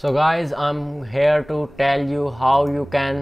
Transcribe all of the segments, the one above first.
so guys i'm here to tell you how you can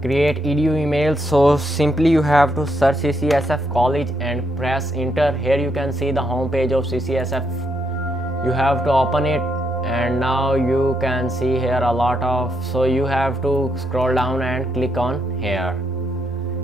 create edu emails. So simply you have to search ccsf college and press enter. Here you can see the home page of ccsf you have to open it and now you can see here a lot of so you have to scroll down and click on here.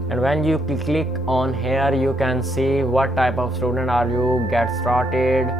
And when you click on here you can see what type of student are you get started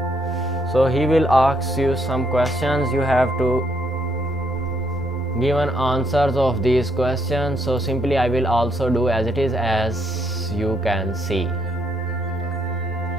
so he will ask you some questions. You have to given answers of these questions. So simply i will also do as it is as you can see.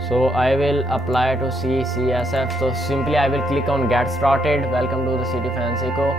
So i will apply to ccsf so simply i will click on get started. Welcome to the city fancyco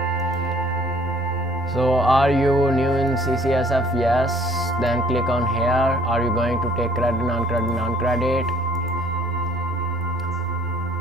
so are you new in ccsf yes. Then click on here. Are you going to take credit non-credit non-credit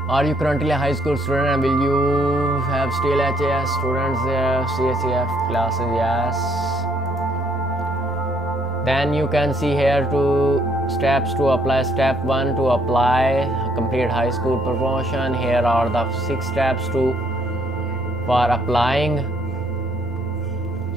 are you currently a high school student and will you have still HAS students there, CCSF classes? Yes. Then you can see here two steps to apply. Step 1 to apply complete high school promotion. Here are the six steps to for applying.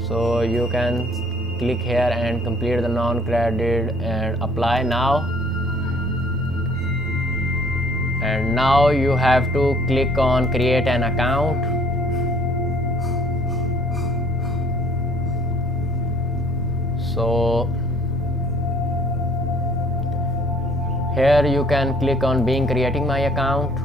So you can click here and complete the non-credit and apply now and now you have to click on create an account. So here you can click on being creating my account.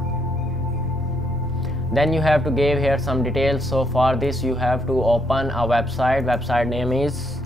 Then you have to give here some details. So for this you have to open a website. Website name is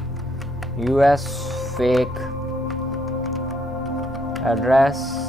us fake address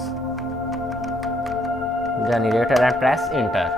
generator and press enter.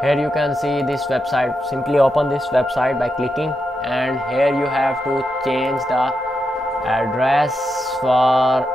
Here you can see this website. Simply open this website by clicking and here you have to change the address for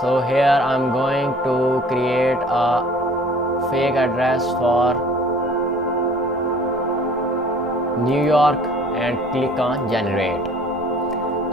so here I'm going to create a fake address for New York and click on generate.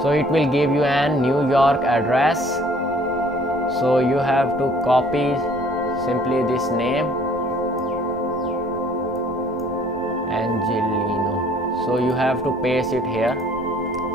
So it will give you an New York address. So you have to copy simply this name Angelino. So you have to paste it here.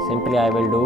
Simply I will do.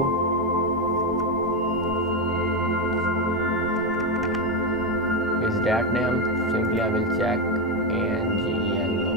Is that name? Simply I will check. Angelino.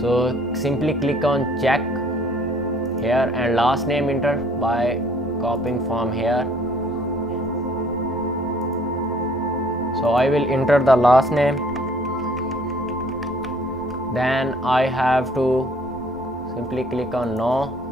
So simply click on check here and last name enter by copying from here so I will enter the last name. Then I have to simply click on no.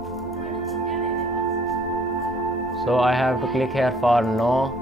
So I have to click here for no.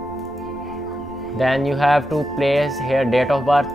Then you have to place here date of birth.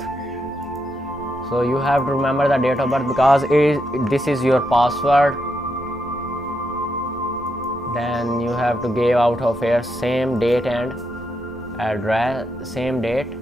So you have to remember the date of birth because is, this is your password. Then you have to give out of here same date and address same date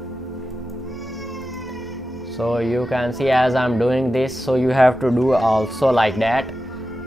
so you can see as I'm doing this so you have to do also like that.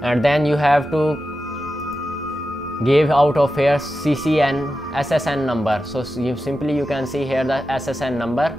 And then you have to give out of here CCN SSN number. So you simply you can see here the SSN number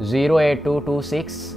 08226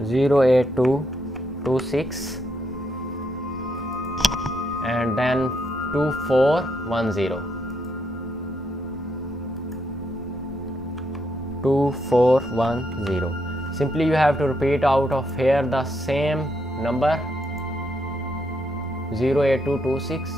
08226 and then 2410 2410 simply you have to repeat out of here the same number 08226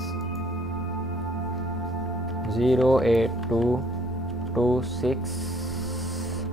08226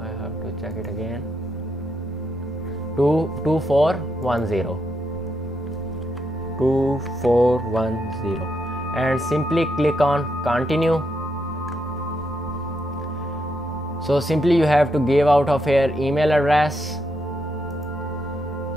I have to check it again. 2410 2410 and simply click on continue so simply you have to give out of your email address.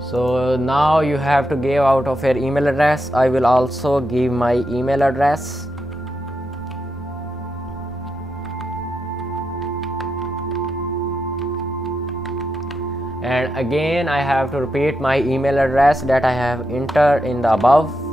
So now you have to give out of your email address. I will also give my email address. And again I have to repeat my email address that I have entered in the above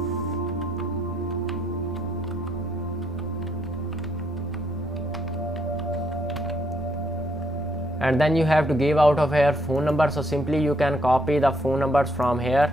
and then you have to give out of here phone number. So simply you can copy the phone numbers from here.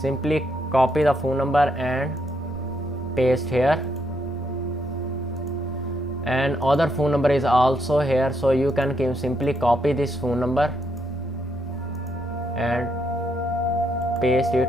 Simply copy the phone number and paste here. And other phone number is also here. So you can simply copy this phone number and paste it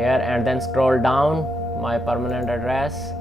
here and then scroll down. My permanent address.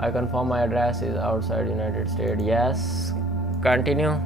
I confirm my address is outside United States. Yes continue.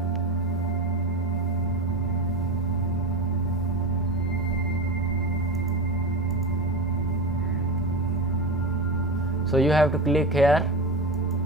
So you have to click here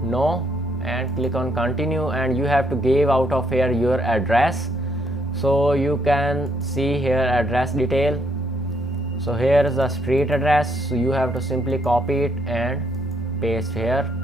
no and click on continue and you have to give out of here your address. So you can see here address detail. So here is the street address. So you have to simply copy it and paste here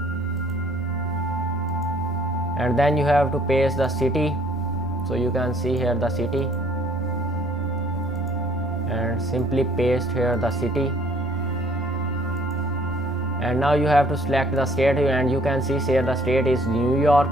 and then you have to paste the city. So you can see here the city. And simply paste here the city. And now you have to select the state. And you can see here the state is New York.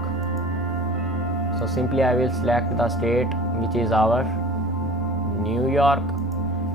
So simply I will select the state which is our New York.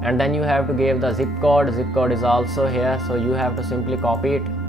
And then you have to give the zip code. Zip code is also here. So you have to simply copy it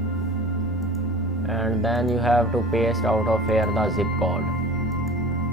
and then you have to paste out of here the zip code.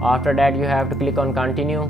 After that you have to click on continue.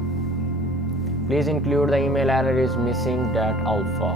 Please include the email error is missing that alpha.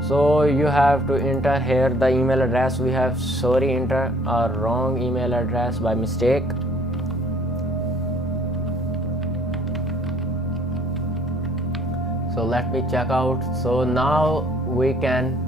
So you have to enter here the email address. We have sorry enter a wrong email address by mistake. So let me check out. So now we can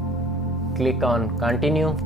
click on continue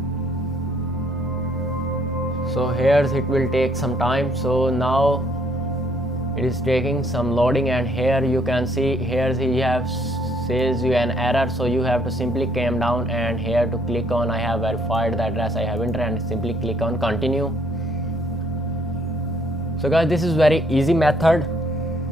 so here it will take some time. So now it is taking some loading and here you can see here he have says you an error. So you have to simply come down and here to click on. I have verified the address. I have entered and simply click on continue. So guys this is very easy method.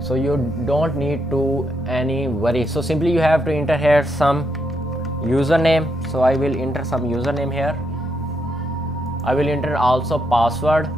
So you don't need to any worry. So simply you have to enter here some username. So I will enter some username here I will enter also password.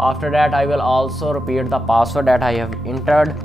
After that I will also repeat the password that I have entered.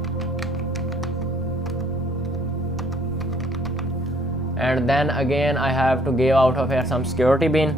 And then again I have to give out of here some security pin.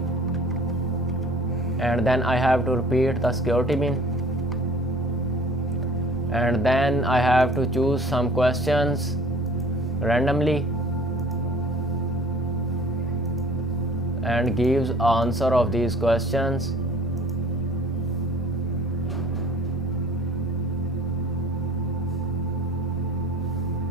And then I have to repeat the security pin. And then I have to choose some questions randomly and gives answer of these questions.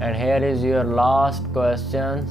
And here is your last question.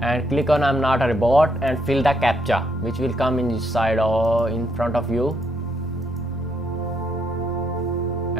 And click on I'm not a robot and fill the captcha which will come inside or in front of you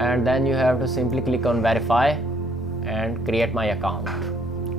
and then you have to simply click on verify and create my account.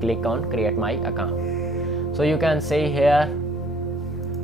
Click on create my account. So you can see here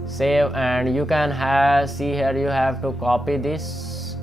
save and you can have see here you have to copy this.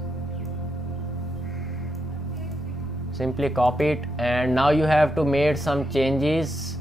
Simply copy it and now you have to make some changes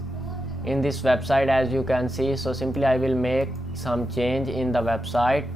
in this website as you can see. So simply I will make some change in the website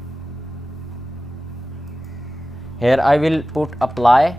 here I will put apply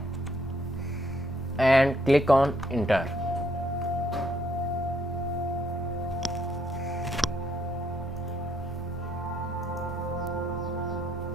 and click on enter.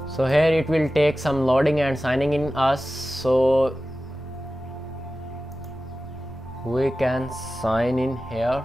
So here it will take some loading and signing in us. So we can sign in here.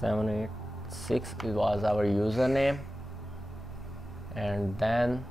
786 it was our username. And then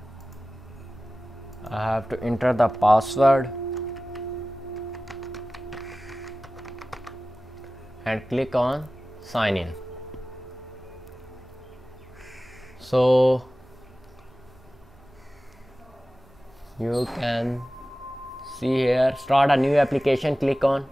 I have to enter the password and click on sign in. So you can see here start a new application click on.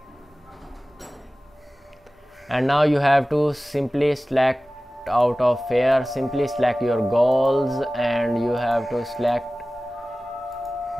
And now you have to simply select out of here simply select your goals and you have to select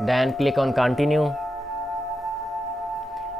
then click on continue.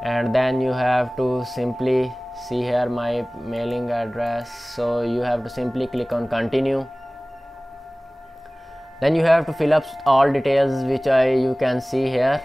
And then you have to simply see here my mailing address. So you have to simply click on continue. Then you have to fill up all details which I you can see here.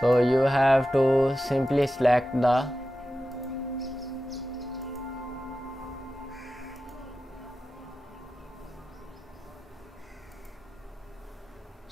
So you have to simply select the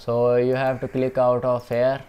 so you have to click out of here.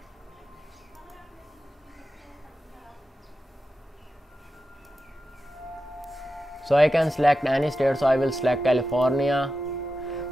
So I can select any state. So I will select California.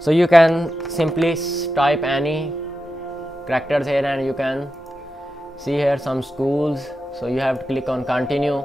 So you can simply type any characters here and you can see here some schools. So you have to click on continue.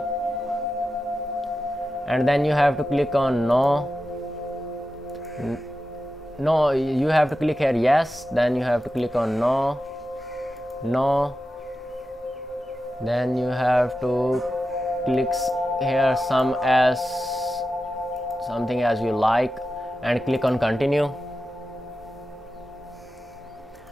And then you have to click on no no you have to click here yes then you have to click on no no then you have to click here some as something as you like and click on continue.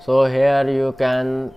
So here you can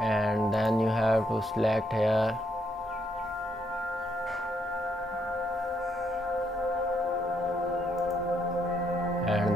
and then you have to select here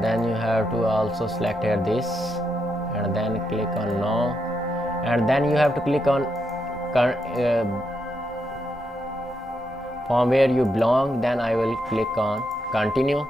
then you have to also select here this and then click on no and then you have to click on uh, from where you belong then I will click on continue.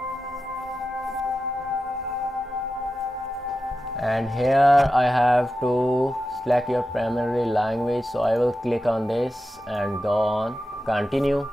And here I have to select your primary language so I will click on this and go on continue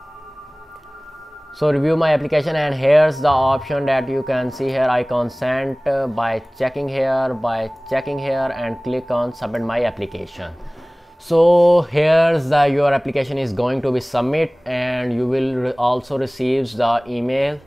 so review my application and here's the option that you can see here. I consent uh, by checking here by checking here and click on submit my application. So here's the your application is going to be submit and you will re also receive the email.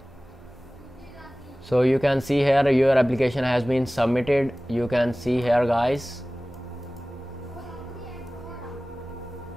So you can see here your application has been submitted. You can see here guys.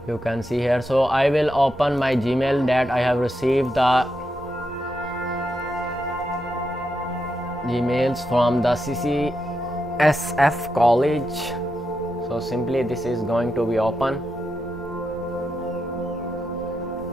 You can see here. So i will open my gmail that i have received the emails from the ccsf college. So simply this is going to be open.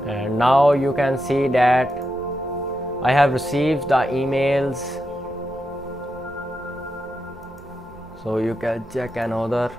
And now you can see that I have received the emails. So you can check another.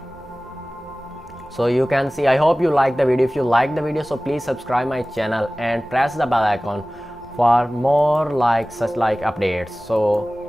So you can see I hope you like the video. If you like the video so please subscribe my channel and press the bell icon for more like such like updates. So